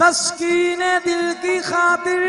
تسکین دل کی خاطر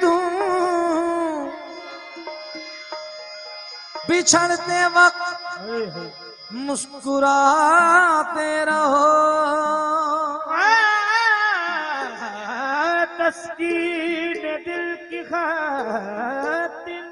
تم بچھڑتے وقت مسکراتے رہو۔ تسکین دل کی خاطر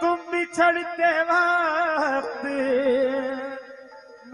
تم بچھڑتے وقت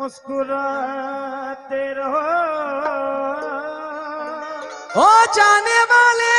مسکراتے رہو۔ ہو جانے والے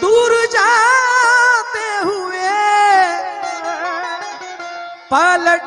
دور جاتے ہوئے۔ پلٹ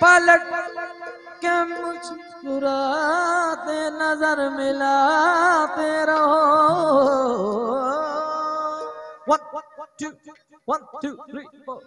پلٹ کے مسکراتے نظر ملاتے رہو۔ One, two, one, two, three, four.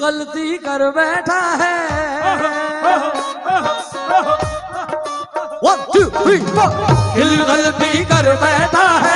غلطی کر بیٹھا ہے۔ ون ٹو تھری فور دل غلطی کر بیٹھا ہے۔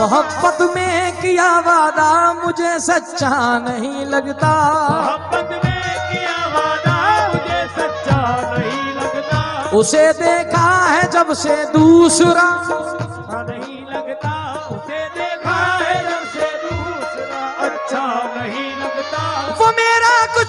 محبت میں کیا وعدہ مجھے سچا نہیں لگتا؟ محبت میں کیا وعدہ مجھے سچا نہیں لگتا؟ اسے دیکھا ہے جب سے دوسرا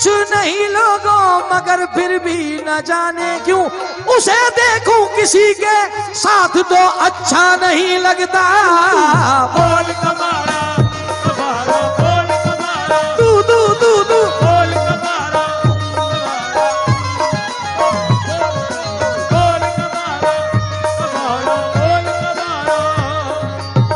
کچھ نہیں لوگوں، مگر پھر بھی نہ جانے کیوں؟ اسے دیکھوں کسی کے ساتھ تو اچھا نہیں لگتا۔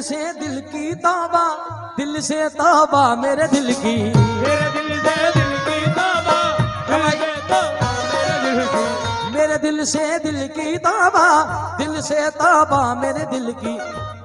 دل سے دل کی توبہ دل سے توبہ میرے دل کی۔ میرے دل سے دل کی توبہ دل سے توبہ میرے دل کی۔ میرے دل سے دل کی توبہ دل سے توبہ میرے دل کی۔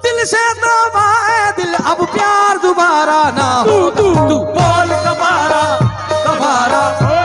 دل سے توبہ ہے دل اب پیار دوبارہ نہ ہو۔ تو تو بول کبارا کبارا۔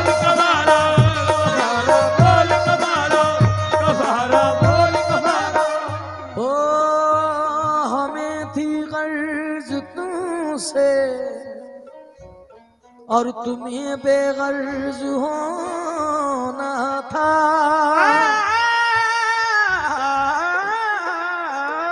اور تمہیں بے غرض ہونا تھا۔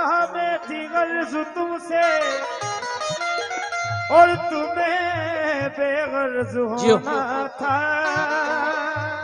ہمیں تھی غرض تم سے اور تمہیں بے غرض۔ ہونا تھا۔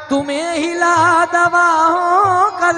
تمہیں ہلا دوا ہو کر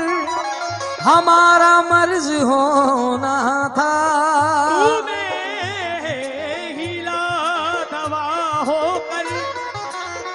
ہمارا مرض ہونا تھا۔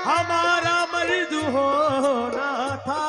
ہمارا مرد ہونا تھا۔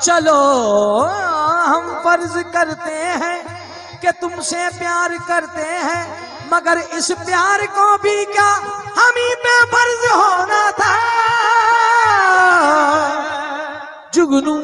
چلو، ہم فرض کرتے ہیں کہ تم سے پیار کرتے ہیں، مگر اس پیار کو بھی کیا ہم ہی پہ فرض ہونا تھا۔ جگنو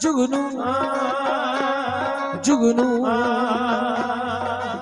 جگنو جگنو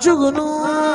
جگنو۔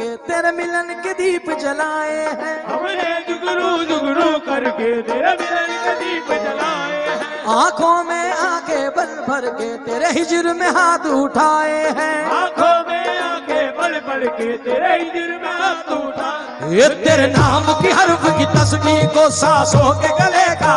کے تیرے ملن کے دیپ جلائے ہیں۔ ہم نے جگرو جگرو کر کے تیرے ملن کے دیپ جلائے ہیں۔ آنکھوں میں آنکھیں بل بھر کے تیرے ہجر میں ہاتھ اٹھائے ہیں۔ آنکھوں میں آنکھیں بل بھر کے تیرے ہجر میں ہاتھ اٹھائے ہیں۔ یہ تیرے نام کی حرف کی تصویر کو ساسوں کے گلے کا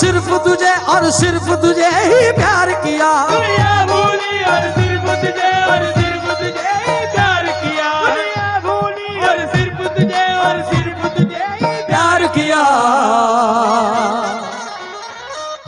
صرف تجھے اور صرف تجھے ہی پیار کیا۔ دنیا بھولی اور صرف تجھے اور صرف تجھے ہی پیار کیا۔ دنیا بھولی اور صرف تجھے اور صرف تجھے ہی پیار کیا۔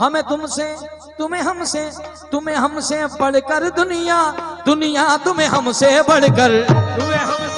ہمیں تم سے تمہیں ہم سے تمہیں ہم سے بڑھ کر دنیا دنیا تمہیں ہم سے بڑھ کر۔ تمہیں ہم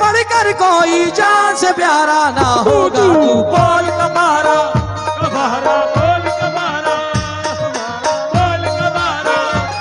بڑھ کر کوئی جان سے پیارا نہ ہوگا۔ تو بول کمارا۔ کمارا بول کمارا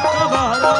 کمارا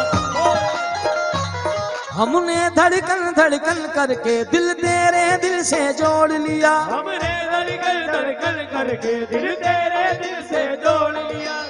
ہم نے دھڑکن دھڑکن کر کے دل تیرے دل سے جوڑ لیا۔ ہم نے دھڑکن دھڑکن کر کے دل تیرے دل سے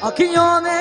اکھیوں نے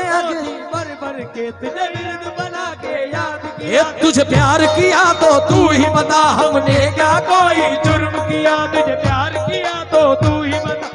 بھر بھر کے تجھے گرد بنا کے یاد کیا۔ تجھے پیار کیا تو تو ہی بتا ہم نے کیا۔ کوئی جرم کیا تجھے پیار کیا تو تو ہی بتا۔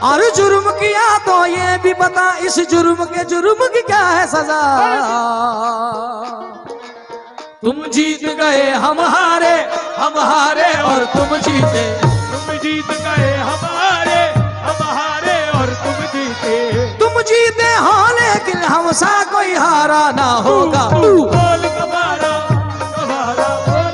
اور جرم کیا تو یہ بھی بتا۔ اس جرم کے جرم کی کیا ہے سزا؟ تم جیت گئے ہم ہارے ہم ہارے اور تم جیتے۔ تم جیت گئے ہم سا کوئی ہارا نہ ہوگا۔